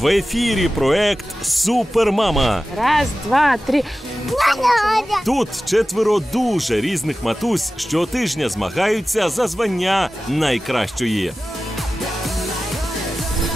В ефірі проект Супермама. Раз, два, три. Тут четверо дуже різних матусь щотижня змагаються за звання найкращої.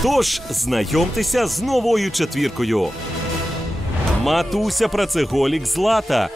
Тож знайомтеся з новою четвіркою. Матуся працеголік Злата,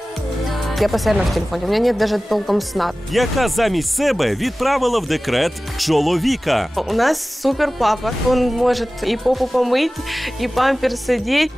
Я постоянно в телефоне. У меня нет даже толком сна. яка замість себе відправила в декрет чоловіка. У нас супер папа. Он может и попу помыть, и памперс одеть.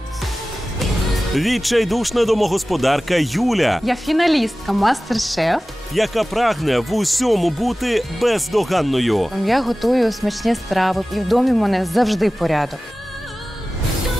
Відчайдушна домогосподарка Юля, Я фіналістка мастер-шеф. яка прагне в усьому бути бездоганною. Я готую смачні страви, і в домі в мене завжди порядок.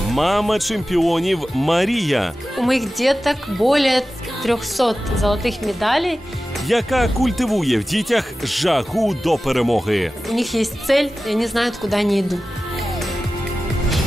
Мама чемпіонів Марія, У моих деток более 300 золотых медалей. яка культивує в дітях жагу до перемоги. У них есть цель, и они знают, куда они идут.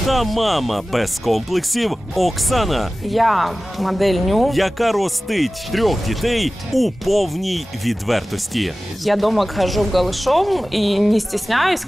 Та мама без комплексів Оксана, Я модель ню. яка ростить трьох дітей у повній відвертості. Я дома хожу голышом и не стесняюсь.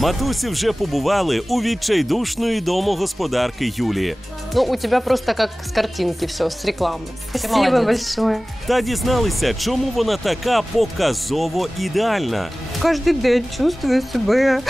Матусі вже побували у відчайдушної домогосподарки Юлі. Ну, у тебя просто как с картинки все, с рекламы. Ты Спасибо молодец. большое. Та дізналися, чому вона така показово ідеальна. каждый день чувствую себя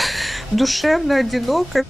душевно одиноко.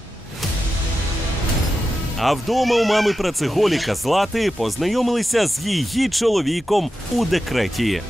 А вдома у мами працеголіка Злати познайомилися з її чоловіком у декреті.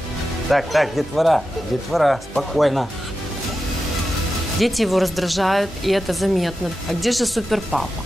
Так, так, детвора, детвора, спокойно. Дети его раздражают, и это заметно. А где же супер папа?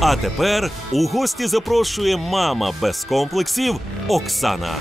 А тепер у гості запрошує мама без комплексів Оксана.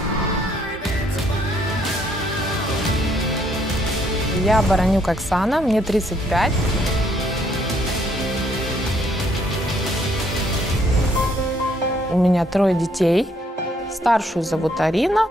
Я Баранюк Оксана, мне 35. У меня трое детей. Старшую зовут Арина.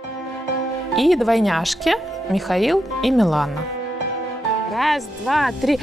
И двойняшки Михаил и Милана. Раз, два, три.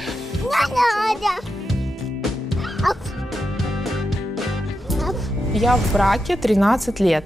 Я в браке 13 лет.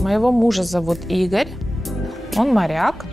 Моего мужа зовут Игорь. Он моряк.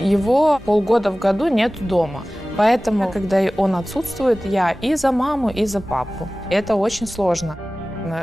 Его полгода в году нет дома. Поэтому, когда он отсутствует, я и за маму, и за папу. Это очень сложно.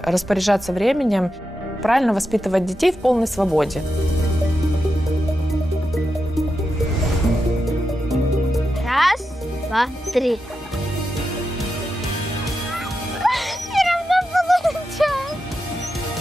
Распоряжаться временем, правильно воспитывать детей в полной свободе. Раз, два, три.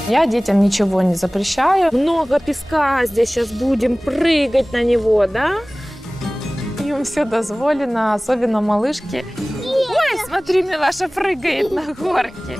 Я детям ничего не запрещаю. Много песка здесь сейчас будем прыгать на него, да? Им все дозволено, особенно малышки. Ой, смотри, Милаша прыгает на горке.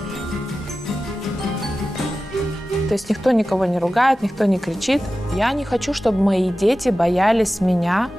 То есть никто никого не ругает, никто не кричит. Я не хочу, чтобы мои дети боялись меня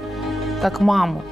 как маму.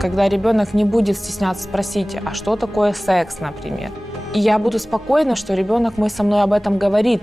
Когда ребенок не будет стесняться спросить, а что такое секс, например. И я буду спокойна, что ребенок мой со мной об этом говорит.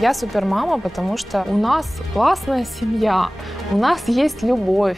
Я супермама, потому что у нас классная семья, у нас есть любовь.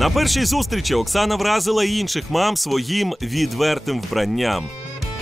На першій зустрічі Оксана вразила інших мам своїм відвертим вбранням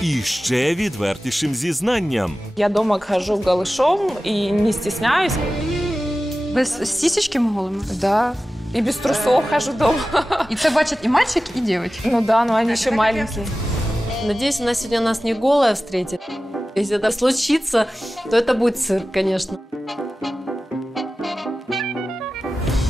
і ще відвертішим зізнанням. Я дома хожу голышом и не стесняюсь. Без сісечки голими. Да. И без трусов хожу дома. І це бачать і мальчик, і дівчинка. Ну да, но они еще маленькие. Надеюсь, она сегодня нас не голая встретит. Если это случится, то это будет цирк, конечно.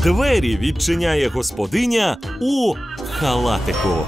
Двері відчиняє господиня у халатику.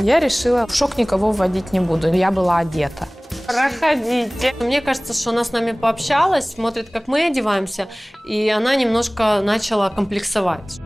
Я решила, в шок никого вводить не буду. Я была одета. Проходите. Мне кажется, что она с нами пообщалась, смотрит, как мы одеваемся, и она немножко начала комплексовать.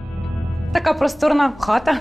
Така просторна хата.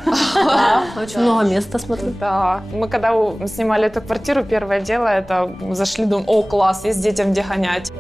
Очень много места, смотрю. Да. Мы когда снимали эту квартиру, первое дело, это зашли, думаем, о, класс, есть детям где гонять.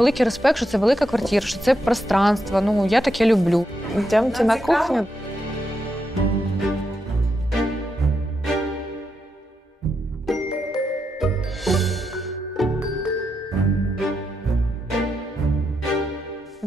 Великий респект, що це велика квартира, що це пространство. Ну, я таке люблю. Йдемте на кухню.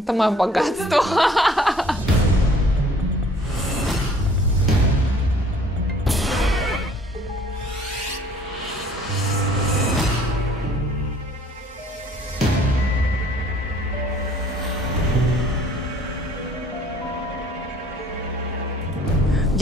Це моє мое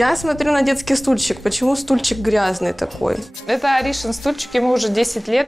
Я смотрю на детский стульчик. Почему стульчик грязный такой? Это Аришин стульчик, ему уже 10 лет.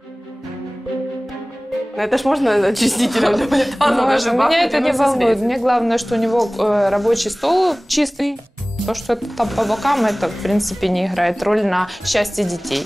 Это ж можно очистителем для унитаза Ну, даже меня это не волнует. Мне главное, что у него э, рабочий стол чистый. То, что это там по бокам, это, в принципе, не играет роль на счастье детей.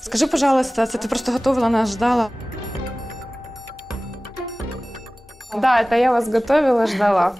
Скажи, пожалуйста, ти просто готувала нас, ждала? Да, это я вас готовила, ждала.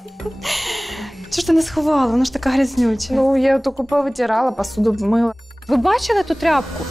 Чого ж ти не сховала? Вона ж така грязнюча. Ну, я только повытирала, посуду помыла. Ви бачили ту тряпку?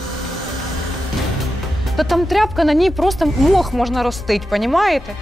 Та там тряпка, на ній просто мох можна ростить, понімаєте?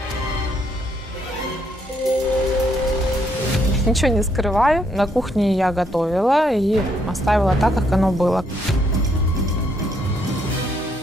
Ничего не скрываю. На кухне я готовила и оставила так, как оно было.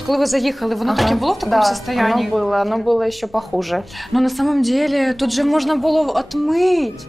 Коли ви заїхали, воно так і було в такому да, состоянии? Оно было, оно было еще похуже. Ну на самом деле, тут же можна було отмыть.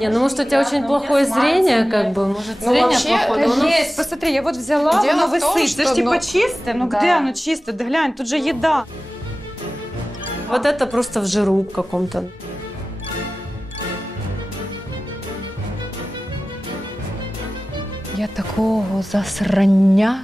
Не, ну может у тебя очень плохое зрение, как бы, может Ну, зрение вообще, плохое. это но оно- Есть, посмотри, я вот взяла, Дело воно в том, висить. Це що, ж типа ну, чисте, ну да. где оно чисте? Да глянь, тут же їда. Вот это просто в жиру каком-то. Я такого засрання,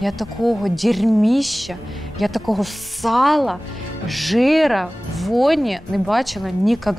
я такого дерьміща, я такого сала, жира, воні не бачила ніколи.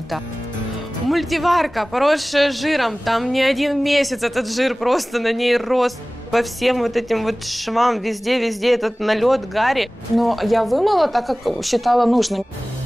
Мультиварка, поросшая жиром. Там не один месяц этот жир просто на ней рос. По всем вот этим вот швам, везде-везде этот налет гари. Но я вымыла так, как считала нужным.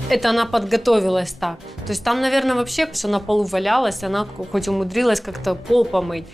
Это она подготовилась так. То есть там, наверное, вообще все на полу валялось, она хоть умудрилась как-то пол помыть.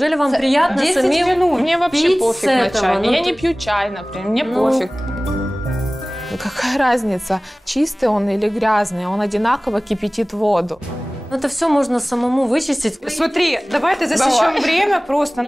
Неужели вам приятно 10 самим? минут. Мне вообще пить пофиг с на этого, чай. ну я ты- не пью чай, например, мне Ну. пофиг. Ну, Какая разница, чистый он или грязный? Он одинаково кипятит воду. Ну, Это все можно самому вычистить. Смотри, давайте засічемо Давай. время просто.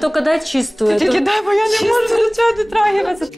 Только дай чистую. Тільки Это- дай, бо я не можу до цього дотрагуватися.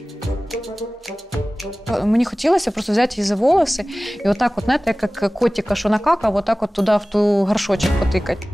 Мені хотілося просто взяти її за волоси і отак, от, знаєте, як котика, що накакав, отак от туди в ту горшочок потикати.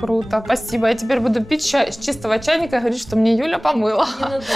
круто, спасибо. Я теперь буду пить чай с чистого чайника и говорить, что мне Юля помыла.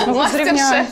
Ну, Мастер-шеф.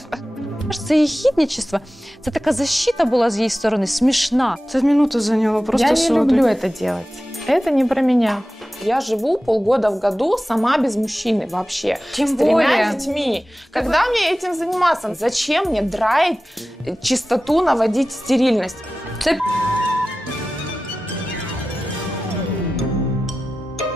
Це єгідничество. Це така защита була з її сторони, смішна. Це минуту заняло, просто Я не соду. люблю это делать. Это не про меня. Я живу полгода в году сама без мужчины вообще. Тем с тремя более. детьми. Когда мне этим заниматься? Зачем мне драить э, чистоту, наводить стерильность? Це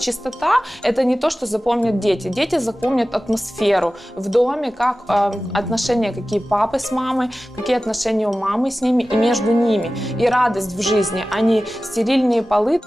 Чистота – это не то, что запомнят дети. Дети запомнят атмосферу в доме, как э, отношения, какие папы с мамой, какие отношения у мамы с ними и между ними. И радость в жизни, а не стерильные полы.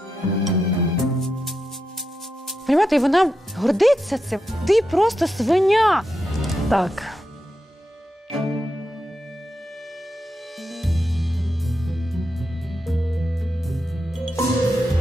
Понімаєте, і вона гордиться цим. Ти просто свиня. Так.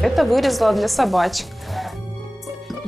Это вырезала для собачек.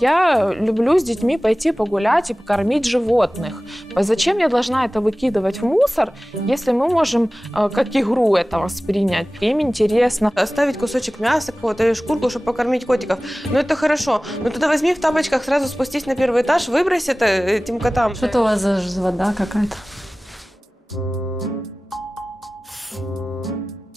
Я люблю с детьми пойти погулять и покормить животных. Зачем я должна это выкидывать в мусор, если мы можем э, как игру это воспринять? Им интересно. Оставить кусочек мяса какого-то или шкурку, чтобы покормить котиков. Ну это хорошо. Ну тогда возьми в тапочках, сразу спустись на первый этаж, выбрось это этим котам. Что это у вас за вода какая-то?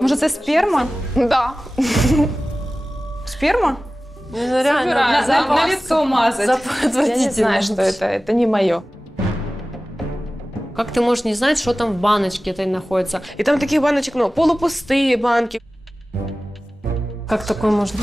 Може, це сперма? Да. Сперма? Ну, реально, на лицо мазать. запах Я не знаю, что это. Это не мое. Как ты можешь не знать, что там в баночке этой находится? И там таких баночек, ну, полупустые банки. Как такое можно,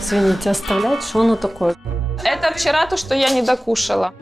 извините, оставлять? Что оно такое? Это вчера то, что я не докушала.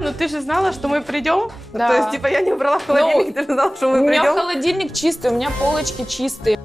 Ну ты же знала, что мы придем? Да. То есть, типа, я не убрала в холодильник, ты же знала, что У мы меня придем? холодильник чистый, у меня полочки чистые.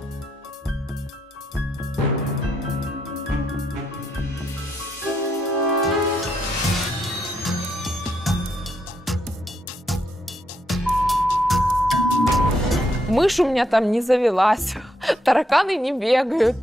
Мышь у меня там не завелась, тараканы не бегают.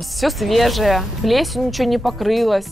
Все свежее, плесень ничего не покрылась.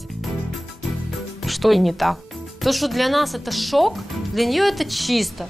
Что и не так? То, что для нас это шок, для нее это чисто.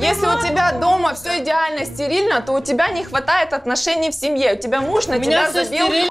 Если у тебя дома все идеально стерильно, то у тебя не хватает отношений в семье. У тебя муж на тебя забил. стерильно.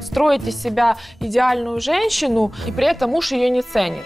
Строить из себя идеальную женщину, и при этом муж ее не ценит.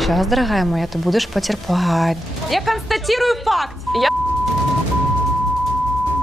Сейчас, дорогая моя, ты будешь потерпать. Я констатирую факт. Я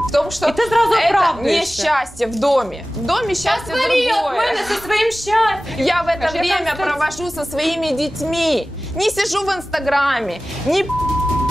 в том, что И ты сразу это не оправдываешься. счастье в доме. В доме счастье другое. со своим счастьем. Я в это Скажи, я время констат- провожу со своими детьми. Не сижу в Инстаграме, не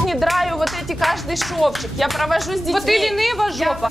не драю вот эти каждый шовчик. Я провожу с детьми. Вот ты лінива жопа.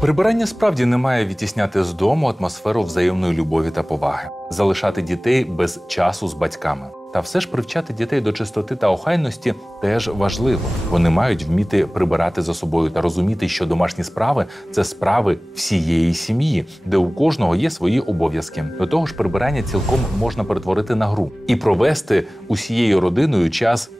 Прибирання справді не має відтісняти з дому атмосферу взаємної любові та поваги, залишати дітей без часу з батьками. Та все ж привчати дітей до чистоти та охайності теж важливо. Вони мають вміти прибирати за собою та розуміти, що домашні справи це справи всієї сім'ї, де у кожного є свої обов'язки. До того ж, прибирання цілком можна перетворити на гру і провести усією родиною час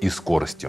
із користю.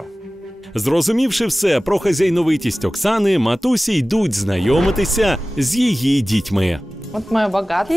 Зрозумівши все про хазяйновитість Оксани, матусі йдуть знайомитися з її дітьми. Вот мое богатство.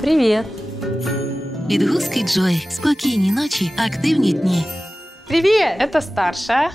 Привет. Підгузки Джой. Спокійні ночі, активні дні. Привет! Это старшая,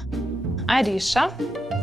Ариша.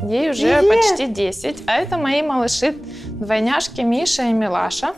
Ей уже почти 10. А это мои малыши, двойняшки Миша и Милаша.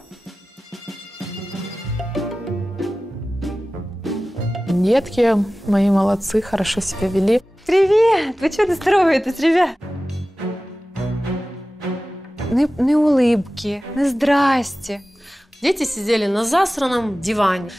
Детки мои молодцы, хорошо себя вели. Привіт! Ви чого не здороваєтесь, ребят? Не, не улыбки, не здрасте. Дети сидели на засранном диване.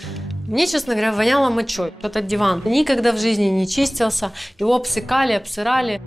Мне, честно говоря, воняло мочой. Этот диван никогда в жизни не чистился. Его обсыкали, обсырали.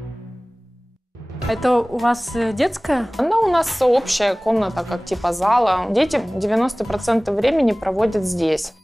Это у вас э, детская? Она у нас общая комната, как типа зала. Дети 90% времени проводят здесь.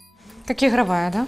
Как игровая, да?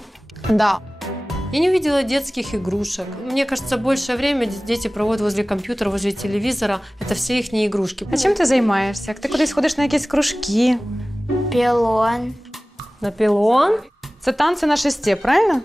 Да, Я не увидела детских игрушек. Мне кажется, большее время дети проводят возле компьютера, возле телевизора. Это все их игрушки. А чим ти займаєшся? Як ти кудись ходиш на якісь кружки? Пилон. На пилон. Це танці на шесте, правильно?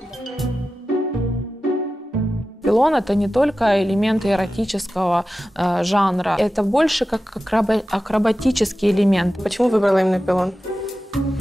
пилон это не только элементы эротического э, жанра, это больше как акробо- акробатический элемент. Почему выбрала именно пилон?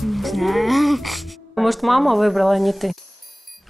Не знаю. Может, мама выбрала, а не ты?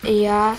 Я...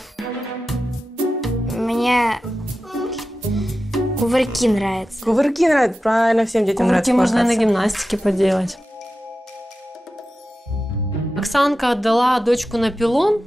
Мне кувырки нравятся. Кувырки нравятся. Правильно, всем детям Кувырки нравится можно и на гимнастике поделать. Оксанка отдала дочку на пилон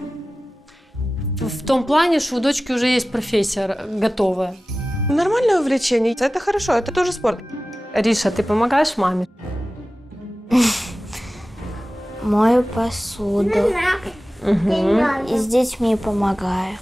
в том плане, что у дочки уже есть профессия готовая. Нормальное увлечение. Это хорошо, это тоже спорт. Риша, ты помогаешь маме? Мою посуду. И с детьми помогаю.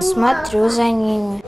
Смотрю за ними.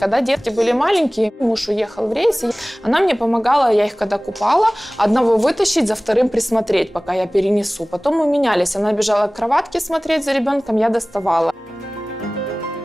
Когда детки были маленькие, муж уехал в рейс, она мне помогала, я их когда купала, одного вытащить, за вторым присмотреть, пока я перенесу. Потом мы менялись, она бежала к кроватке смотреть за ребенком, я доставала.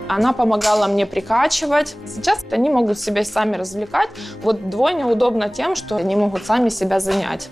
Она помогала мне прикачивать. Сейчас они могут себя сами развлекать. Вот двойня удобно тем, что они могут сами себя занять.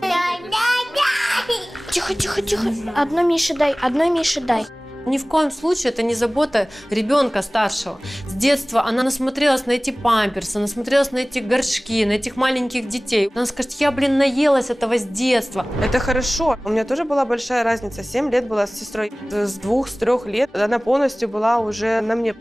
Тихо, тихо, тихо. Одной Мише дай, одной Мише дай. Ни в коем случае это не забота ребенка старшего. С детства она насмотрелась на эти памперсы, насмотрелась на эти горшки, на этих маленьких детей. Она скажет, я, блин, наелась этого с детства. Это хорошо. У меня тоже была большая разница. Семь лет была с сестрой. С двух, с трех лет она полностью была уже на мне.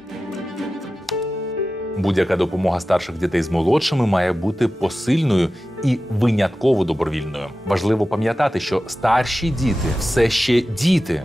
Будь-яка допомога старших дітей з молодшими має бути посильною і винятково добровільною. Важливо пам'ятати, що старші діти все ще діти.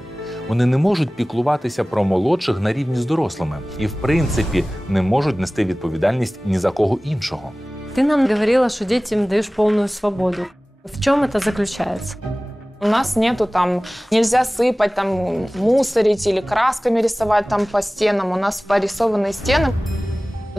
Вони не можуть піклуватися про молодших на рівні з дорослими і, в принципі, не можуть нести відповідальність ні за кого іншого. Ты нам говорила, что детям даешь полную свободу. В чем это заключается? У нас нету там, нельзя сыпать, там, мусорить или красками рисовать там по стенам. У нас порисованы стены.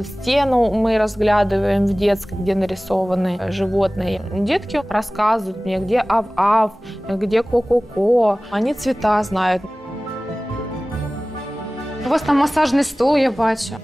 Стену мы разглядываем в детской, где нарисованы э, животные. Детки рассказывают мне, где ав-ав, где ко-ко-ко. Они цвета знают. У вас там масажний стол, я бачу.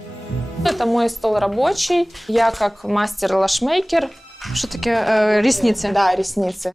Это мой стол рабочий. Я как мастер-лашмейкер. Що таке е, рісниці? Да, ресницы.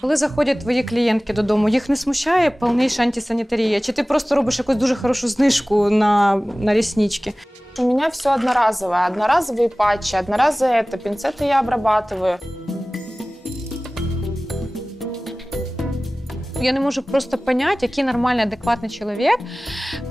Коли заходять твої клієнтки додому, їх не смущає повніша антисанітарія? Чи ти просто робиш якусь дуже хорошу знижку на, на ріснички? У меня все одноразовое. Одноразовые патчи, одноразовые это, пинцеты я обрабатываю. Я не можу просто поняти, який нормальний, адекватний чоловік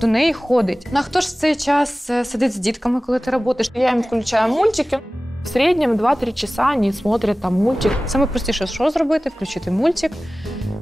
до неї ходить. Ну а хто ж в цей час е, сидить з дітками, коли ти працюєш? Я им включаю мультики. В среднем 2-3 часа они смотрят там мультик. Саме простіше, що зробити? Включити мультик,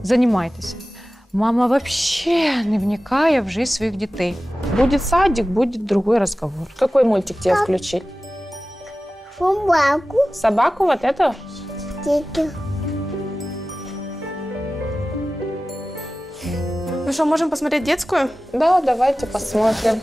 займайтеся. Мама взагалі не вникає в життя своїх дітей. Будет садик, будет другой разговор. Какой мультик тебе включить? Собаку. Собаку вот эту? Ну что, можем посмотреть детскую? Да, давайте посмотрим.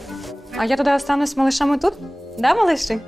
А я тоді останусь з малишами тут? Да, малиші?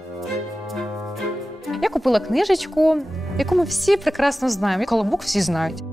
Я купила книжечку, яку ми всі прекрасно знаємо. І колобок всі знають.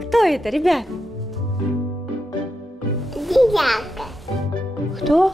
Хто це, ребят? Хто?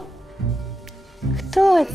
Хто це?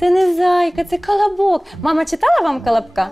Це не зайка, це колобок. Мама читала вам колобка?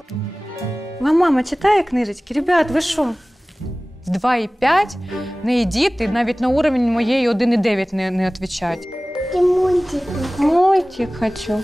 Вам мама читає книжечки? Ребят, ви що? 2,5 не діти навіть на уровень моєї 1,9 не, не відповідають. Мультик хочу.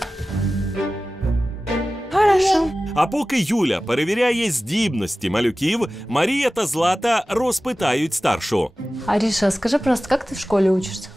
Хорошо. А поки Юля перевіряє здібності малюків, Марія та Злата розпитають старшу. Ариша, скажи, пожалуйста, как ты в школе учишься?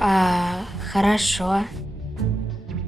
А, хорошо.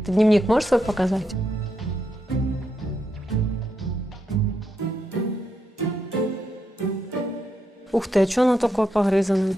Ты дневник можешь свой показать? Ух ты, а что оно такое погрызанное?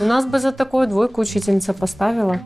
У нас бы за такую двойку учительница поставила.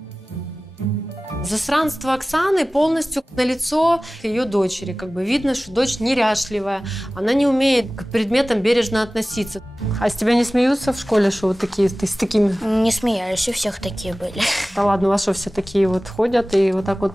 Засранство Оксаны полностью на лицо ее дочери. Как бы видно, что дочь неряшливая, она не умеет к предметам бережно относиться. А с тебя не смеются в школе, что вот такие, ты с такими... Не смеялись, у всех такие были. Да ладно, у вас что, все такие вот ходят и вот так вот...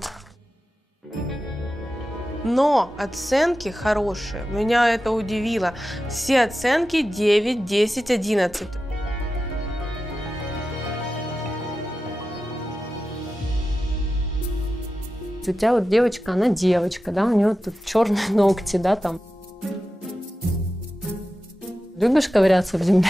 Но оценки хорошие. Меня это удивило. Все оценки 9, 10, 11. У тебя вот девочка, она девочка, да, у нее тут черные ногти, да, там. Любишь ковыряться в земле?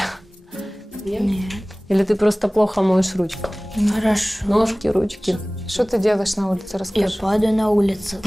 Нет. Или ты просто плохо моешь ручку? Хорошо. Ножки, ручки. Что ты делаешь на улице, Я расскажи. падаю на улицу.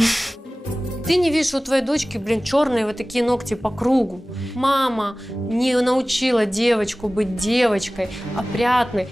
Ты не видишь у твоей дочки, блин, черные вот такие ногти по кругу. Мама не научила девочку быть девочкой, опрятной.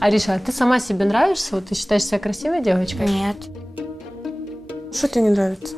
Ариша, а ты сама себе нравишься? Вот ты считаешь себя красивой девочкой? Нет. Что тебе не нравится?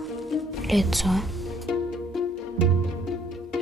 Лицо.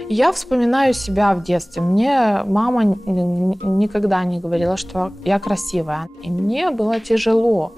Я вспоминаю себя в детстве. Мне мама никогда не говорила, что я красивая. И мне было тяжело.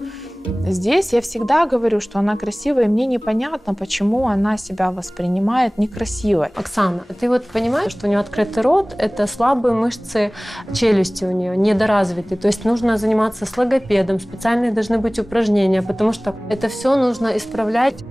Здесь я всегда говорю, что она красивая, и мне непонятно, почему она себя воспринимает некрасивой. Оксана, ты вот понимаешь, что у нее открытый рот, это слабые мышцы челюсти у нее, недоразвитые. То есть нужно заниматься с логопедом, специальные должны быть упражнения, потому что это все нужно исправлять.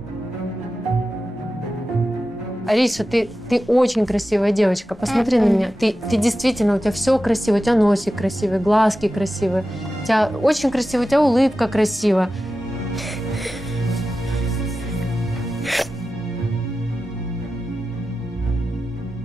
Ариша, ты, ты очень красивая девочка. Посмотри на меня. Ты, ты действительно, у тебя все красиво. У тебя носик красивый, глазки красивые. У тебя очень красиво, у тебя улыбка красивая.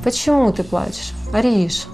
Почему ты плачешь, Ариш?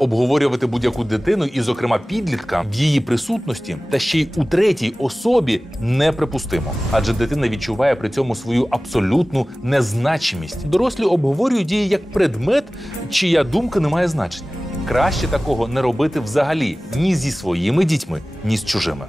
Обговорювати будь-яку дитину, і, зокрема, підлітка в її присутності та ще й у третій особі неприпустимо, адже дитина відчуває при цьому свою абсолютну незначимість. Дорослі обговорюють її як предмет, чия думка не має значення. Краще такого не робити взагалі ні зі своїми дітьми, ні з чужими.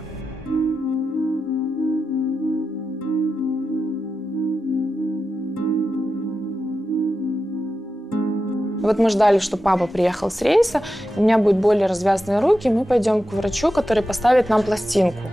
Вот мы ждали, что папа приехал с рейса, у меня будут более развязанные руки, мы пойдем к врачу, который поставит нам пластинку.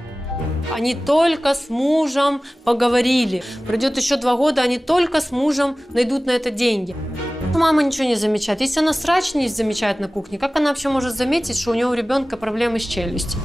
Они только с мужем поговорили. Пройдет еще два года, они только с мужем найдут на это деньги. Мама ничего не замечает. Если она срач не замечает на кухне, как она вообще может заметить, что у нее у ребенка проблемы с челюстью?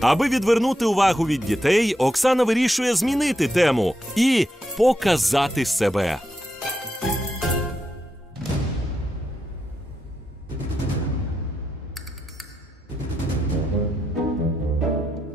Аби відвернути увагу від дітей, Оксана вирішує змінити тему і показати себе.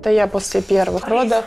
Это я после первых родов.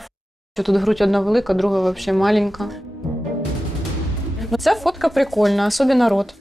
Тут грудь одна велика, друга вообще маленька. Ну, Ця фотка прикольна, особливо рот.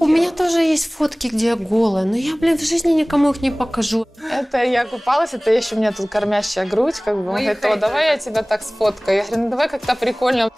У меня тоже есть фотки, где я голая, но я, блин, в жизни никому их не покажу. Это я купалась, это еще у меня тут кормящая грудь, как бы. Он говорит, о, давай я тебя так сфоткаю. Я говорю, ну давай как-то прикольно.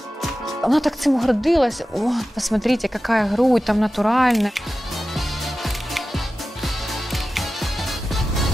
Вона так цим гордилась. Вот, посмотрите, какая грудь, там натуральна.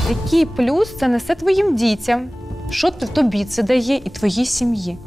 Який плюс це несе твоїм дітям? Що т- тобі це дає і твоїй сім'ї?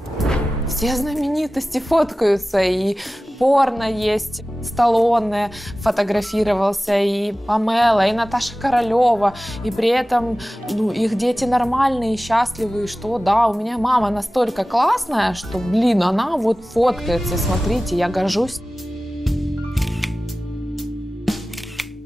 Все знаменитости фоткаются, и порно есть, Сталлоне фотографировался, и Памела, и Наташа Королева, и при этом ну, их дети нормальные, счастливые, что да, у меня мама настолько классная, что, блин, она вот фоткается, и смотрите, я горжусь.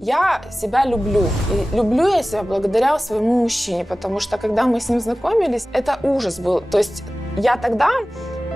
Я себя люблю. И люблю я себя благодаря своему мужчине, потому что когда мы с ним знакомились, это ужас был. То есть я тогда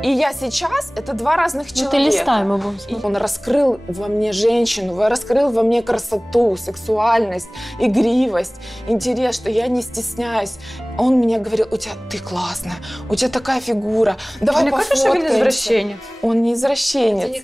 и я сейчас это два разных Ну человека. ты листай, мы будем И смотреть. Он раскрыл во мне женщину, раскрыл во мне красоту, сексуальность, игривость, интерес, что я не стесняюсь. Он мне говорил, у тебя ты классная, у тебя такая фигура, давай не кажеш, що він пофоткаемся». извращенець? Он не извращенец.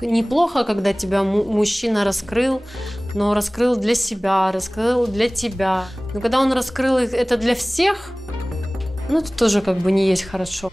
Неплохо, когда тебя му- мужчина раскрыл, но раскрыл для себя, раскрыл для тебя. Но когда он раскрыл их- это для всех, ну это тоже как бы не есть хорошо.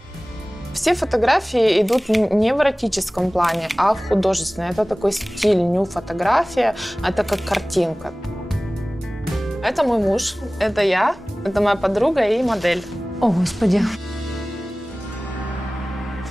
Все фотографии идут не в эротическом плане, а в художественном. Это такой стиль, ню фотография, это как картинка. Это мой муж, это я, это моя подруга и модель. О, Господи.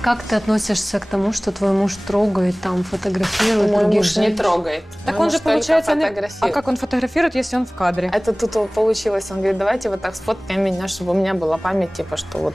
Как ты относишься к тому, что твой муж трогает, там, фотографирует Мой других муж не женщин? трогает. Так Мой он же, получается, не... а как он фотографирует, если он в кадре? Это тут получилось. Он говорит, давайте вот так сфоткаем меня, чтобы у меня была память, типа, что вот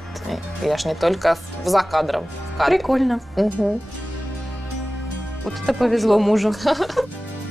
э, я ж не только за кадром, в кадре. Прикольно. Мгм. Вот это повезло мужу.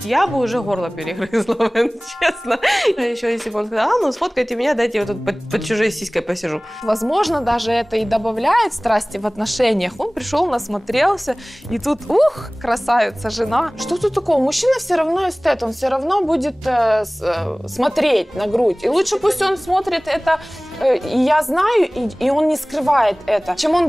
Я бы уже горло перегрызла, честно. Еще если бы он сказал, а, ну сфоткайте меня, дайте я тут под, под чужой сиськой посижу. Возможно, даже это и добавляет страсти в отношениях. Он пришел, насмотрелся, и тут, ух, красавица жена. Что тут такого? Мужчина все равно эстет, он все равно будет э, с- э, смотреть на грудь. И лучше пусть он смотрит это, э, я знаю, и, и он не скрывает это, чем он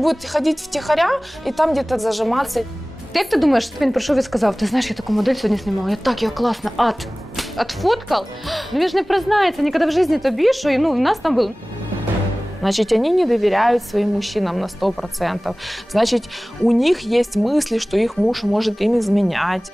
будет ходить втихаря и там где-то зажиматься. Ти як ти думаєш, він прийшов і сказав, ти знаєш, я таку модель сьогодні знімала, я так його класно, ад. Отфоткав? Ну він ж не признається ніколи в житті тобі, що ну, в нас там було. Значит, они не доверяют своим мужчинам на 100%. Значит, у них есть мысли, что их муж может им изменять.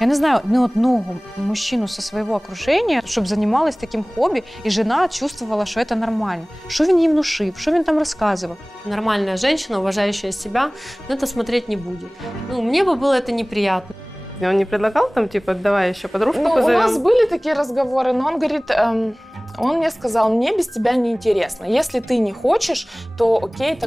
Я не знаю ни одного мужчину со своего окружения, щоб займалась таким хобі, і жена чувствувала, що це нормально. Що він їм внушив, що він там розказував. Нормальная женщина, уважающая себя, ну, это смотреть не будет. Ну, мне бы было это неприятно. Он не предлагал там, типа, давай еще подружку Ну, у позовем? нас были такие разговоры, но он говорит, эм, он мне сказал, мне без тебя не интересно. Если ты не хочешь, то окей, Ну,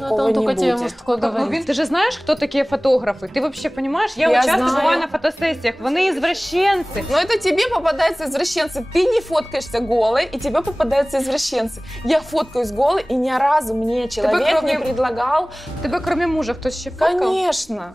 такого это он не только тебе будет. может такое Ну, говорить. він, ти ж знаєш, хто такі фотографи? Ти взагалі розумієш? Я, Я от часто знаю. буваю на фотосесіях, вони ізвращенці. Но это тебе попадаются извращенцы. Ты не фоткаешься голой, и тебе попадаются извращенцы. Я фоткаюсь голой, и ни разу мне человек кроме- не предлагал. Тебе, крім мужа, хтось ще фоткав? Конечно.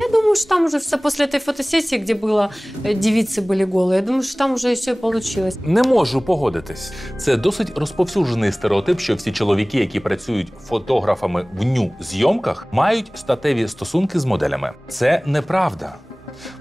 Я думаю, что там уже все после этой фотосессии, где было э, девицы были голые, я думаю, что там уже все получилось. Не можу погодитись. Це досить розповсюджений стереотип, що всі чоловіки, які працюють фотографами в ню зйомках, мають статеві стосунки з моделями. Це неправда.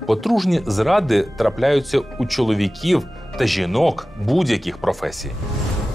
Потружні зради трапляються у чоловіків та жінок будь-яких професій.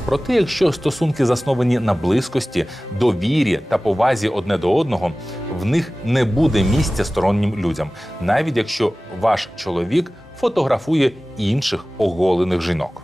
Проте, якщо стосунки засновані на близькості, довірі та повазі одне до одного, в них не буде місця стороннім людям, навіть якщо ваш чоловік фотографує інших оголених жінок.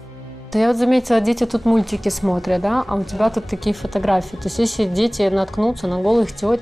Да я вот заметила, дети тут мультики смотрят, да, а у тебя тут такие фотографии. То есть если дети наткнутся на голых тет,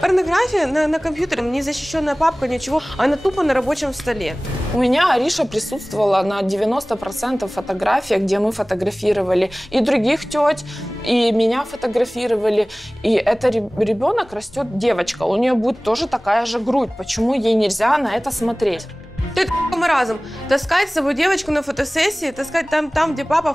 Порнография на, на компьютере, незащищенная папка, ничего, она тупо на рабочем столе. У меня Ариша присутствовала на 90% фотографиях, где мы фотографировали и других теть, и меня фотографировали. И это ре- ребенок растет девочка, у нее будет тоже такая же грудь. Почему ей нельзя на это смотреть? Ты разом. Таскать с собой девочку на фотосессии, таскать там, там где папа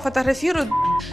фотографирует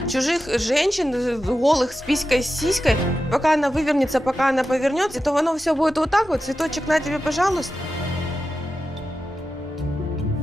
чужих женщин, э, голых с писькой, с сиськой, пока она вывернется, пока она повернется, то оно все будет вот так вот, цветочек на тебе, пожалуйста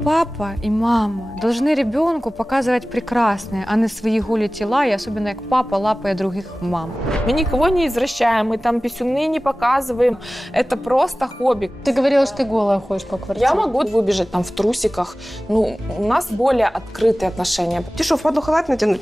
Папа и мама должны ребенку показывать прекрасное, а не свои голі тіла, і особенно як папа лапає других мам. Мы никого не извращаем, мы там писюны не показываем. Это просто хобби. Ты говорила, что ты голая ходишь по квартире. Я могу выбежать там в трусиках. Ну, у нас более открытые отношения. Ты что, впадло халат натянуть?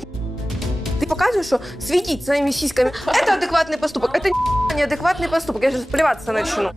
Ты показываешь, что светить своими сиськами – это адекватный поступок, это неадекватный поступок. Я сейчас плеваться начну.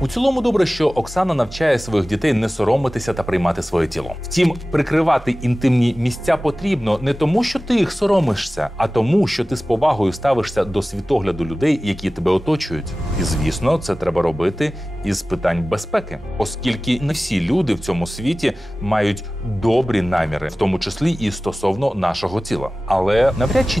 У цілому добре, що Оксана навчає своїх дітей не соромитися та приймати своє тіло. Втім, прикривати інтимні місця потрібно не тому, що ти їх соромишся, а тому, що ти з повагою ставишся до світогляду людей, які тебе оточують. І звісно, це треба робити із питань безпеки, оскільки не всі люди в цьому світі мають добрі наміри, в тому числі і стосовно нашого тіла. Але навряд чи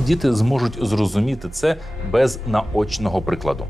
діти зможуть зрозуміти це без наочного прикладу.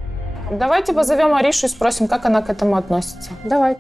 Давайте позовем Аришу и спросим, как она к этому относится. Давай.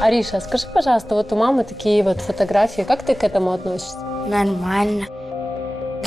Ариша, скажи, пожалуйста, вот у мамы такие вот фотографии, как ты к этому относишься? Нормально.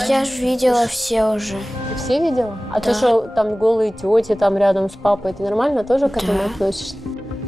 Я же видела все уже. Ты все видела? А то, Да. что там голые тети там рядом с папой, ты нормально тоже к этому Да. относишься?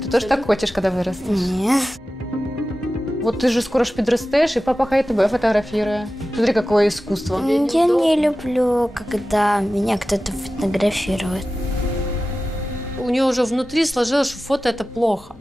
Ти теж так хочеш, коли виростеш? Нет. Вот ти ж скоро ж підростеш, і папа хай тебе фотографірує. Смотри, какое искусство. Я не люблю, когда меня кто-то фотографирует. У нее уже внутри сложилось, что фото это плохо.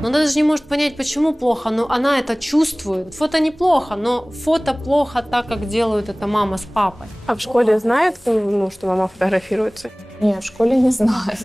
Но она даже не может понять, почему плохо, но она это чувствует. Фото неплохо, но фото плохо так, как делают это мама с папой. А в школе знают, ну, что мама фотографируется? Не, в школе не знаю.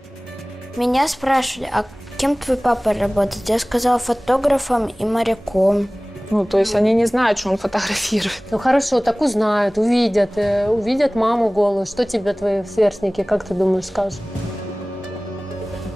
Меня спрашивали, а кем твой папа работает? Я сказала фотографом и моряком. Ну, то есть они не знают, что он фотографирует. Ну хорошо, так узнают, увидят, э, увидят маму голую. Что тебе твои сверстники, как ты думаешь, скажут?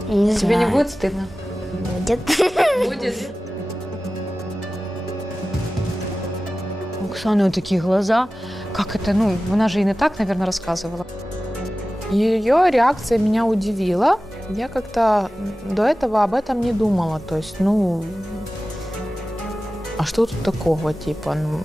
Не Тебе не знаю. буде стидно? Будет. У Оксаны вот такие глаза. Как это, ну, вона же и не так, наверное, рассказывала. Ее реакция меня удивила. Я как-то до этого об этом не думала. То есть, ну, а что тут такого, типа, ну,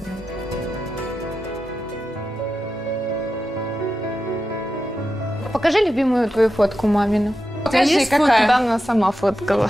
Покажи любимую твою фотку мамину. Покажи, какая. да, она сама фоткала.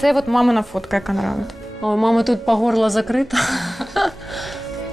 Це от мамина фотка, яка нравиться. А у мамы тут по горло закрыто.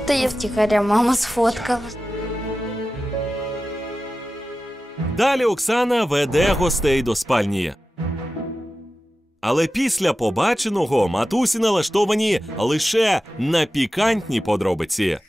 Да я втихаря мама сфоткала. Далі Оксана веде гостей до спальні. Але після побаченого матусі налаштовані лише на пікантні подробиці.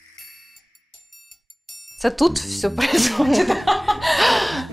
Це тут все происходит.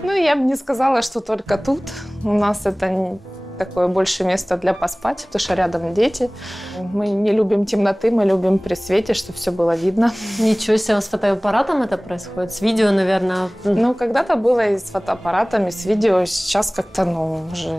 Ну, я б не сказала, що только тут. У нас это не такое больше место для поспать, потому что рядом дети. Мы не любим темноты, мы любим при свете, чтобы все было видно. Ничего себе, с фотоаппаратом это происходит, с видео, наверное. Ну, когда-то было и с фотоаппаратами, с видео, сейчас как-то, ну, уже...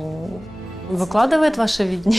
Выкладывает ваше видео?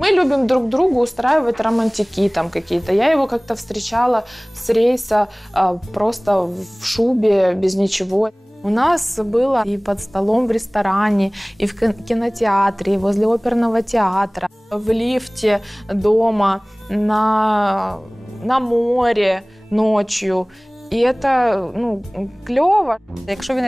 Мы любим друг другу устраивать романтики там какие-то. Я его как-то встречала с рейса а, просто в шубе, без ничего. У нас было и под столом в ресторане, и в кин- кинотеатре, и возле оперного театра, в лифте дома, на, на море ночью. И это, ну, клево. Якщо він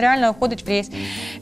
реально ходить в рейс,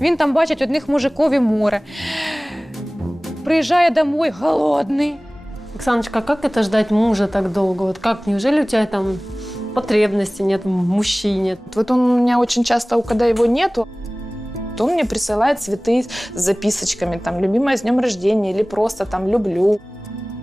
він там бачить одних мужиків і море. Приїжджає домой голодний. Оксаночка, а как это ждать мужа так долго? Вот как, неужели у тебя там потребности нет в мужчине? Вот он у меня очень часто, когда его нету, то он мне присылает цветы с записочками, там, любимая с днем рождения или просто там люблю.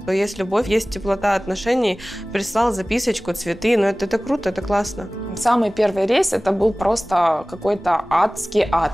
То есть любовь, есть теплота отношений, прислал записочку, цветы, ну это, это круто, это классно. Самый первый рейс это был просто какой-то адский ад.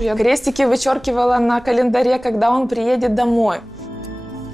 Я крестики вычеркивала на календаре, когда он приедет домой.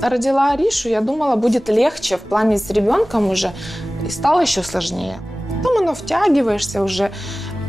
Родила Аришу, я думала, будет легче в плане с ребенком уже. И стало еще сложнее. Потом оно втягиваешься уже,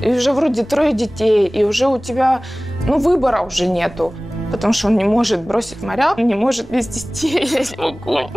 и уже вроде трое детей, и уже у тебя, ну, выбора уже нету. Потому что он не может бросить моря, не может без детей. Не могу.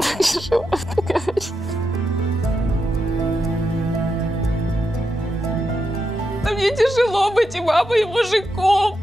Да мне тяжело быть и мамой, и мужиком.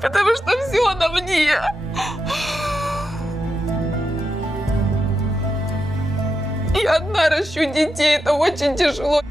Потому что все на мне. Я одна ращу детей, это очень тяжело.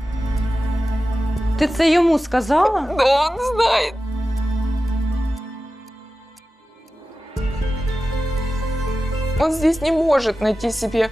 Ти це йому сказала? Да он знает. Он здесь не может найти себе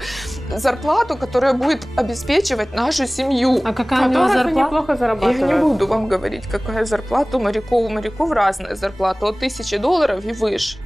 зарплату, которая будет обеспечивать нашу семью. А какая у него зарплата? неплохо. Я не буду вам говорить, какая зарплата у моряков. У моряков разная зарплата, от тысячи долларов и выше.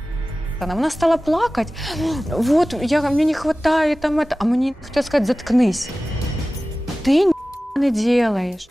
Она вона стала плакать. Вот, я, мне не хватает там это. А мені хотіла сказати, заткнись. Ти не делаешь.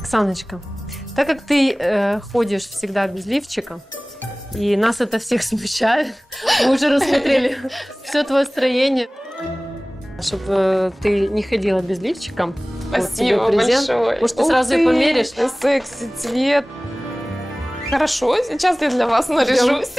Оксаночка, так как ты э, ходишь всегда без лифчика, и нас это всех смущает, мы уже рассмотрели все твое строение, чтобы ты не ходила без лифчика. Вот тебе Спасибо презент. большое. Может, ты Ух сразу и ты, померишь? Секси цвет. Хорошо, сейчас я для вас наряжусь.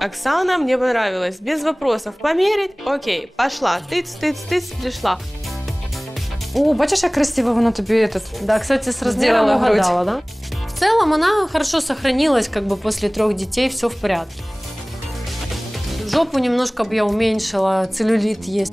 Оксана мне понравилась. Без вопросов. Померить? Окей. Пошла. Тыц, тыц, тыц, пришла. О, бачиш, як красиво воно тобі этот. Да, кстати, с размером Сделала грудь. угадала, да? В целом она хорошо сохранилась, как бы после трех детей все в порядке. Жопу немножко бы я уменьшила, целлюлит есть.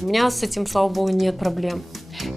У меня с этим, слава богу, нет проблем.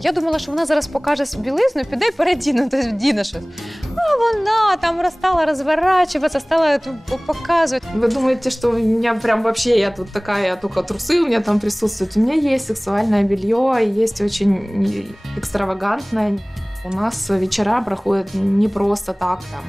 Я думала, що вона зараз покаже білизну, піде і передіне, тобто вдіне щось. А вона там стала розворачуватися, стала тут показувати. Вы думаете, что у меня прям вообще я тут такая, только трусы у меня там присутствуют. У меня есть сексуальное белье, есть очень экстравагантное. У нас вечера проходят не просто так, там,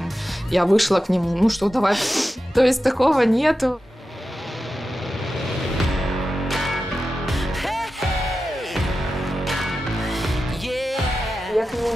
я вышла к нему, ну что, давай. То есть такого нету.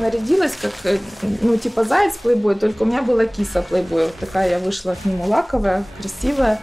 Нарядилась, как, э, ну, типа заяц плейбой, только у меня была киса плейбой. Вот такая я вышла к нему лаковая, красивая.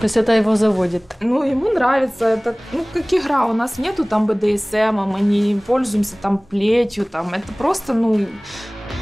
То есть это его заводит. Ну, ему нравится это, ну, как игра. У нас нету там БДСМ, мы не пользуемся там плетью, там. Это просто, ну,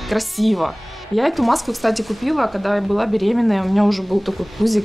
красиво. Я эту маску, кстати, купила, когда я была беременная, у меня уже был такой пузик.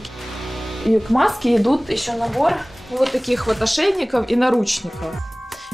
И к маске идут еще набор вот таких вот ошейников и наручников.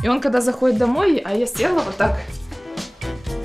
И он, когда заходит домой, а я села вот так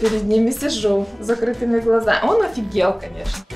перед ними сижу, с закрытыми глазами. Он офигел, конечно.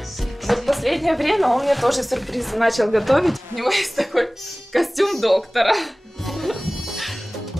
Вот в последнее время он мне тоже сюрпризы начал готовить. У него есть такой костюм доктора.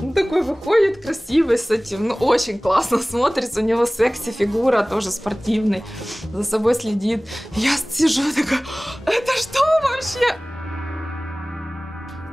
Он такой выходит красивый с этим, ну очень классно смотрится, у него секси фигура, тоже спортивный, за собой следит. Я сижу такая, это что вообще?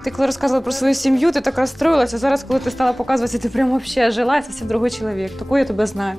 Ти коли розказувала про свою сім'ю, ти так розстроїлася. Зараз, коли ти стала показувати, ти прям вообще жила, це зовсім другий чоловік. Такой я тебе знаю.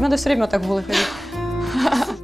Надо все время так голий ходити.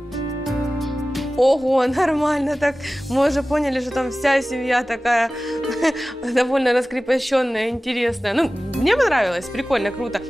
Ого, нормально так. Мы уже поняли, что там вся семья такая довольно раскрепощенная, интересная. Ну, мне понравилось, прикольно, круто.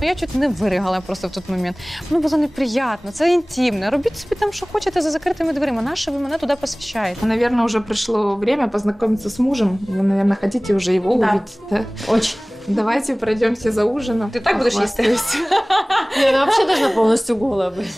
Ну, Я чуть не виригала просто в той момент. Ну, було неприємно, це інтимно. Робіть собі там, що хочете за закритими дверима. Нащо ви мене туди посвящаєте? Наверное, уже пришло время познакомиться с мужем. Вы, наверное, хотите уже его Да. увидеть, да? Очень. Давайте пройдемся за ужином. Ты так будешь есть? Похвастаюсь. Не, она вообще должна полностью голая быть.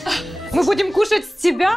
Ми будемо кушати з тебе?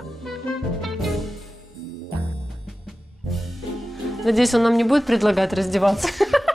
Надеюсь, он нам не будет предлагать раздеваться.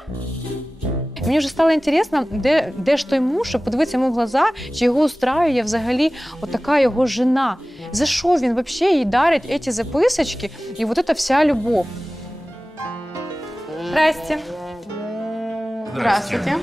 Мені вже стало інтересно, де, де ж той муж, щоб подивитися йому в глаза, чи його устраює взагалі отака його жена. За що він взагалі їй дарить ці записочки і вот эта вся любов. Здрасте. Здравствуйте.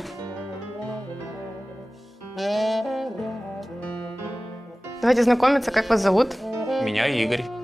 Давайте знакомиться, как вас зовут? Меня Игорь.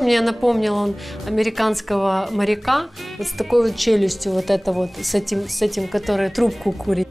Мне напомнил он американского моряка вот с такой вот челюстью, вот это вот, с этим, с этим, который трубку курит.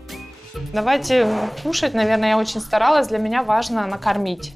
Давайте кушать. Наверное, я очень старалась. Для меня важно накормить.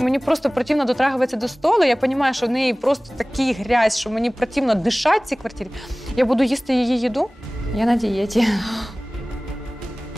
Мені просто противно дотрагуватися до столу. Я розумію, що в неї просто такий грязь, що мені противно дишати в цій квартирі. Я буду їсти її їду. Я на дієті.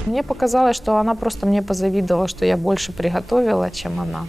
Мне показалось, что она просто мне позавидовала, что я больше приготовила, чем она.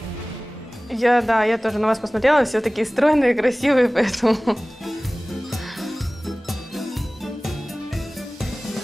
Я, да, я тоже на вас посмотрела, все такие стройные, красивые, поэтому...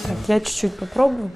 Так, я чуть-чуть попробую.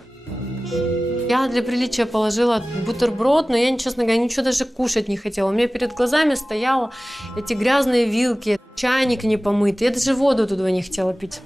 Я для приличия положила бутерброд, но я, честно говоря, ничего даже кушать не хотела. У меня перед глазами стояло эти грязные вилки, чайник не помытый. Я даже воду туда не хотела пить.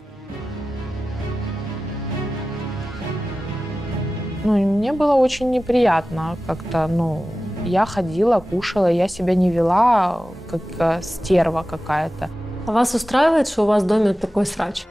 Ну, и мне было очень неприятно как-то, ну, я ходила, кушала, я себя не вела, как э, стерва какая-то. А вас устраивает, что у вас в доме такой срач?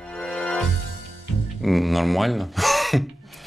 Нормально.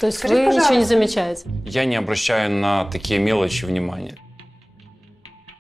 То есть вы ничего не замечаете? Я не обращаю на такие мелочи внимания.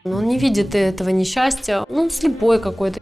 Но он не видит этого несчастья. Ну, он слепой какой-то.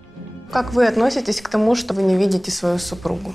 Как вы относитесь к тому, что вы не видите свою супругу?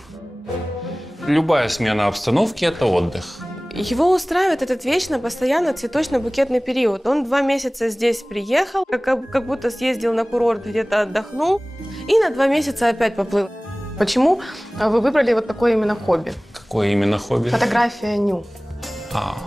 Любая смена обстановки – это отдых. Его устраивает этот вечно, постоянно цветочно-букетный период. Он два месяца здесь приехал, как, как будто съездил на курорт, где-то отдохнул, и на два месяца опять поплыл. Почему а, вы выбрали вот такое именно хобби? Какое именно хобби? Фотография ню. А.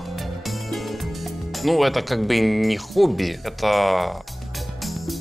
Ну, это как бы не хобби, это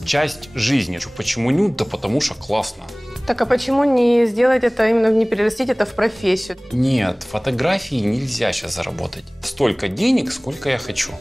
часть жизни. Почему нюд? Да потому что классно. Так а почему не сделать это, именно не перерастить это в профессию? Нет, фотографии нельзя сейчас заработать. Столько денег, сколько я хочу.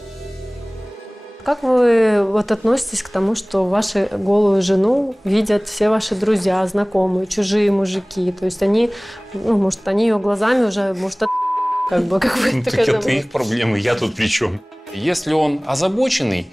Как вы вот относитесь к тому, что вашу голую жену видят все ваши друзья, знакомые, чужие мужики? То есть они, ну, может, они ее глазами уже, может, от... как бы, как вы Ну, так это это их проблемы, я тут при чем? Если он озабоченный,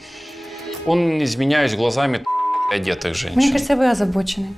он, изменяюсь глазами одетых женщин. Мне кажется, вы озабочены.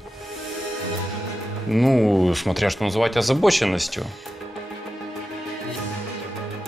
Ну, смотря что называть озабоченностью.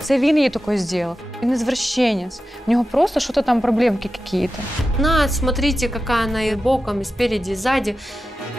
Це він її такою зробив. Він извращенець. У нього просто що-то там проблемки какие-то. На, смотрите, какая она и боком, и спереди, и сзади.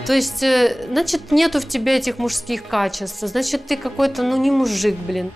То есть, э, значит, нету в тебе этих мужских качеств. Значит, ты какой-то, ну, не мужик, блин.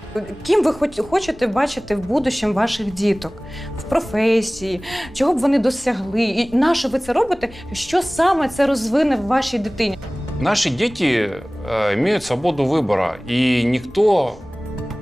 Ким ви хоч- хочете бачити в будущем ваших діток? В професії? Чого б вони досягли? І на що ви це робите? Що саме це розвине в вашій дитині? Наши дети э, имеют свободу выбора, и никто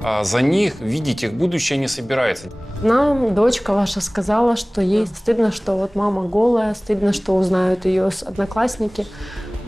э, за них видеть их будущее не собирается. Нам дочка ваша сказала, что ей стыдно, что вот мама голая, стыдно, что узнают ее одноклассники.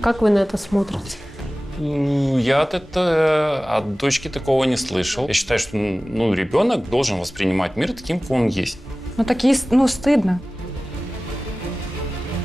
Как вы на это смотрите? М, Я от, это, э, от дочки такого не слышал. Я считаю, что ну, ребенок должен воспринимать мир таким, какой он есть. Ну так їй ну, стидно.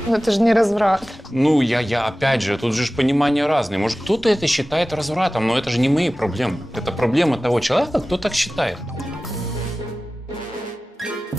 Ну, это же не разврат. Ну, я, я, опять же, тут же ж понимания разные. Может, кто-то это считает развратом, но это же не мои проблемы. Это проблема того человека, кто так считает.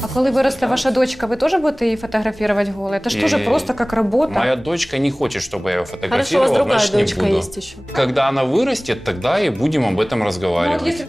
А коли виросте ваша дочка, ви теж будете її фотографувати голою? Це ж теж І- просто як робота. Моя дочка не хочет, чтобы я ее Хорошо, у вас фотографировал, другая значит, не дочка буду. есть еще. Когда она вырастет, тогда и будем об этом Ну, разговаривать. от якщо-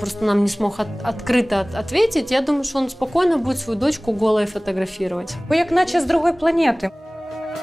Просто нам не смог от- открыто от- ответить. Я думаю, что он спокойно будет свою дочку голой фотографировать. Ви як наче з другої планети.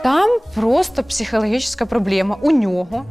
Там просто психологічна проблема у нього.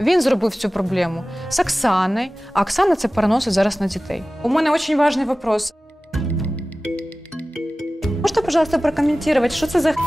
Він зробив цю проблему з Оксаною, а Оксана це переносить зараз на дітей. У мене дуже важливий вопрос. Можете, пожалуйста, прокоментувати, що це за х**?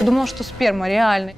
Я думала, що сперма реальний.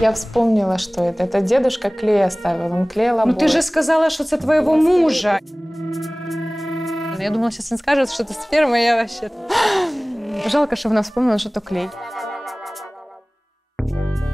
Я вспомнила, что это. Это дедушка клей оставил. Он клеил Ну обои. ти же сказала, що це твоєго мужа. Я думала, зараз він скаже, що це сперма, і я вообще... Жалко, що вона вспомнила, що то клей.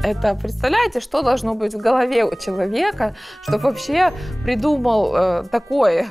Это представляете, что должно быть в голове у человека, чтобы вообще придумал э, такое?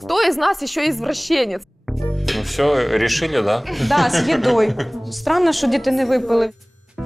Кто из нас еще извращенец? Ну все, решили, да? Да, з їдою. Странно, що діти не випили.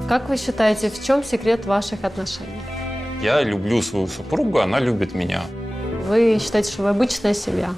Как вы считаете, в чем секрет ваших отношений? Я люблю свою супругу, она любит меня. Вы считаете, что вы обычная семья?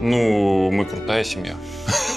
Ну, мы крутая семья.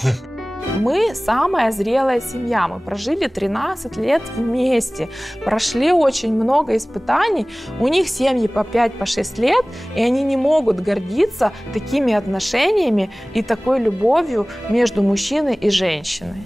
Мы самая зрелая семья. Мы прожили 13 лет вместе, прошли очень много испытаний. У них семьи по 5, по 6 лет, и они не могут гордиться такими отношениями и такой любовью между мужчиной и женщиной.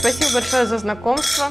Спасибо большое за знакомство.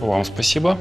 Вам спасибо.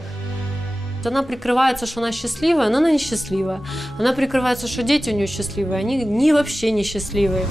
Она прикрывается, что она счастливая, но она несчастливая. Она прикрывается, что дети у нее счастливые, они не вообще несчастливые.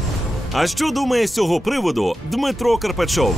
А що думає з цього приводу Дмитро Карпачов?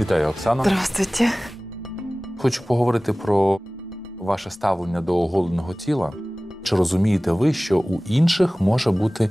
Вітаю, Оксано. Здравствуйте. Хочу поговорити про ваше ставлення до оголеного тіла. Чи розумієте ви, що у інших може бути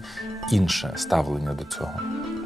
інше ставлення до цього?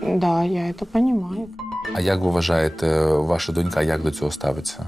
Да, я это понимаю. А як ви вважаєте, ваша донька як до цього ставиться?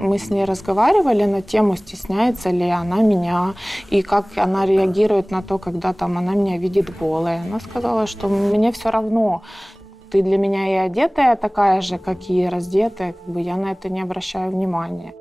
Мы с ней разговаривали на тему, стесняется ли она меня и как она реагирует на то, когда там она меня видит голой. Она сказала, что мне все равно. Ты для меня и одетая такая же, как и раздетая. Как бы я на это не обращаю внимания.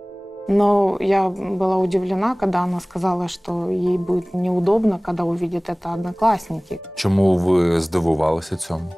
Но я была удивлена, когда она сказала, что ей будет неудобно, когда увидят это одноклассники. Чому ви здивувалися цьому?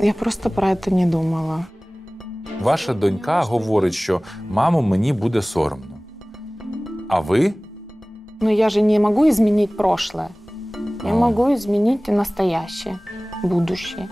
Я просто про это не думала. Ваша донька говорить, що мамо, мені буде соромно. А ви Но я же не могу изменить прошлое. Я А. могу изменить и настоящее, будущее.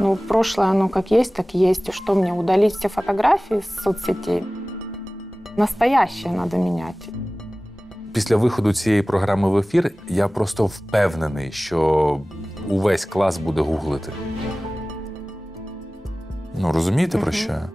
Ну, прошлое, оно как есть, так есть. Что мне, удалить все фотографии с соцсетей? Настоящее надо менять. після виходу цієї програми в ефір я просто впевнений, що увесь клас буде гуглити. Ну, розумієте, про що? я?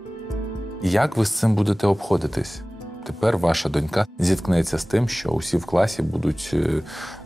І Як ви з цим будете обходитись? Тепер ваша донька зіткнеться з тим, що усі в класі будуть е,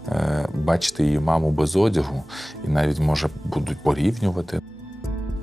е, бачити її маму без одягу і навіть, може, будуть порівнювати.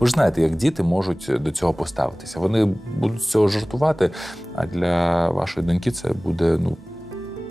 Ви ж знаєте, як діти можуть до цього поставитися. Вони будуть з цього жартувати, а для вашої доньки це буде ну,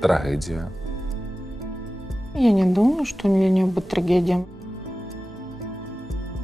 трагедія. Я не думаю, что для нее будет трагедия.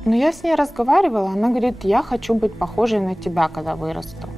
Но я с ней разговаривала, она говорит, я хочу быть похожей на тебя, когда вырасту.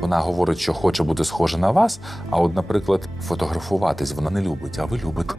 Вона говорить, що хоче бути схожа на вас, а от, наприклад, фотографуватись вона не любить, а ви любите.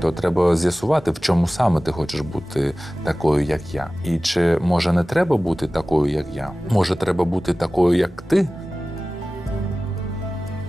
То треба з'ясувати, в чому саме ти хочеш бути такою, як я. І чи може не треба бути такою, як я? Може, треба бути такою, як ти?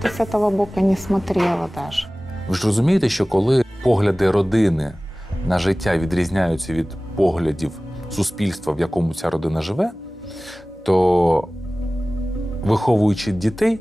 Ты с этого бока не смотрела даже. Ви ж розумієте, що коли погляди родини на життя відрізняються від поглядів суспільства, в якому ця родина живе, то виховуючи дітей,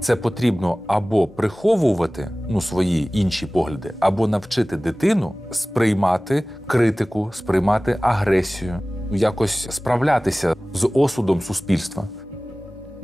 це потрібно або приховувати ну, свої інші погляди, або навчити дитину сприймати критику, сприймати агресію, якось справлятися з осудом суспільства.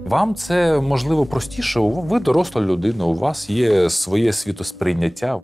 Вам це можливо простіше. Ви доросла людина, у вас є своє світосприйняття.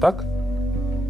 Так?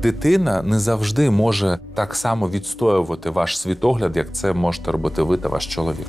Дитина не завжди може так само відстоювати ваш світогляд, як це можете робити ви та ваш чоловік.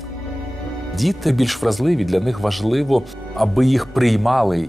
Діти більш вразливі, для них важливо, аби їх приймали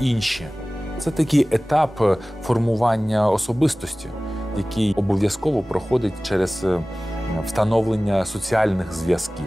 інші. Це такий етап е, формування особистості, який обов'язково проходить через е, встановлення соціальних зв'язків.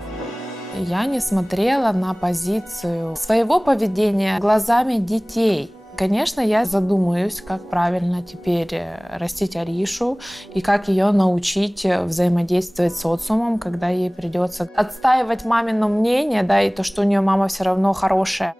Я не смотрела на позицию своего поведения глазами детей. Конечно, я задумаюсь, как правильно теперь э, растить Аришу и как ее научить э, взаимодействовать с социумом, когда ей придется отстаивать мамино мнение, да, и то, что у нее мама все равно хорошая.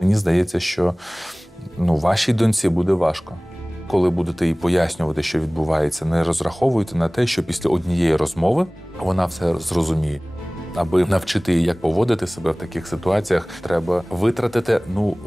Мені здається, що ну, вашій доньці буде важко. Коли будете їй пояснювати, що відбувається, не розраховуйте на те, що після однієї розмови вона все зрозуміє. Аби навчити її, як поводити себе в таких ситуаціях, треба витратити ну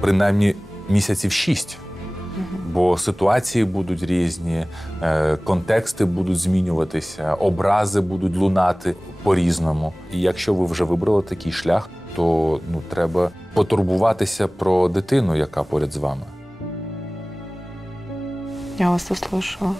принаймні місяців шість. Бо ситуації будуть різні, е, контексти будуть змінюватися, образи будуть лунати по-різному. І якщо ви вже вибрали такий шлях, то ну треба потурбуватися про дитину, яка поряд з вами. Я вас услышала.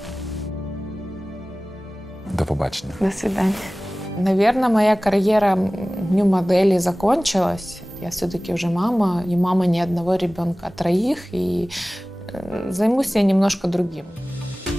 До побачення. До свидания. Наверное, моя карьера нью-модели закончилась. Я все-таки уже мама, и мама не одного ребенка, а троих, и э, займусь я немножко другим.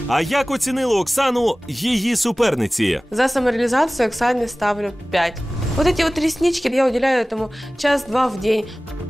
А як оцінили Оксану її суперниці? За самореализацию Оксане ставлю 5. Вот эти вот реснички я уделяю этому час-два в день.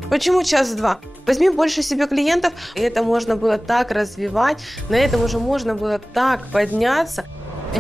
Почему час-два? Возьми больше себе клиентов, и это можно было так развивать, на этом уже можно было так подняться.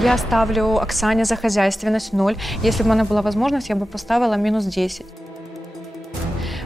Я ставлю Оксане за хозяйственность 0. Если бы у мене була можливість, я би поставила мінус 10.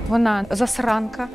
Вона засранка,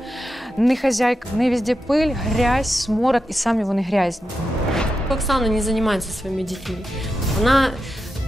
не хазяйка, не везде пиль, грязь, смород і самі вони грязні. Оксана не занимается своими детьми. Она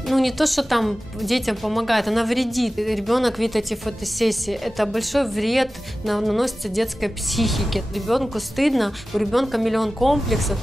ну не то, что там детям помогает, она вредит. Ребенок видит эти фотосессии. Это большой вред на- наносится детской психике. Ребенку стыдно, у ребенка миллион комплексов.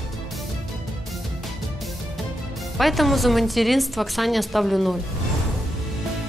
Поэтому за материнство Оксане оставлю ноль.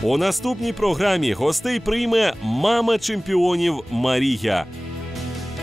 У наступній програмі гостей прийме мама чемпіонів Марія.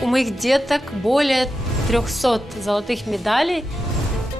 У моих деток более 300 золотых медалей.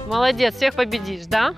Молодец, всех победишь, да?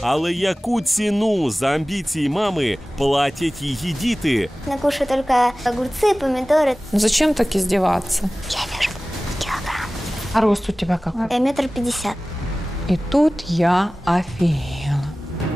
Але яку ціну за амбіції мами платять її діти? Я кушаю только огурцы, помидоры. Ну зачем так издеваться? Я вижу килограмм. А рост у тебя какой? Я метр пятьдесят. И тут я офигела.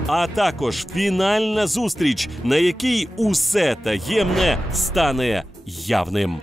А також фінальна зустріч, на якій усе таємне стане явним.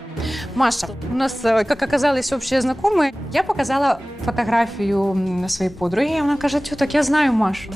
Маша, у нас, э, как оказались общие знакомые, я показала фотографію м, своїй подруги, і вона каже, «Тю, так я знаю Машу.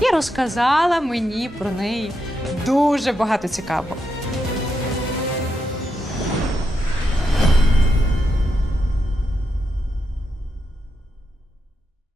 І розказала мені про неї дуже багато цікавого.